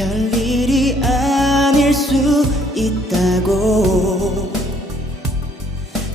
별일이 아닐 수 있다고.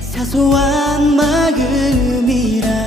사소한 마음이라고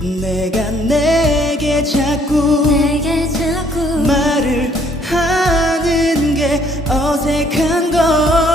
내가 내게 자꾸, 내게 자꾸 말을 하는 게 어색한 걸.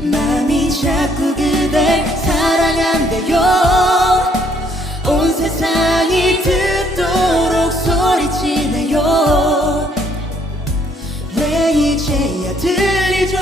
마음이 자꾸 그댈 사랑한대요. 온 세상이 듣도록 소리치네요. 왜 이제야 들리죠.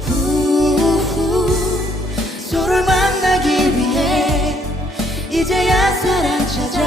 후후 서로를 만나기 위해 이제야 사랑 찾아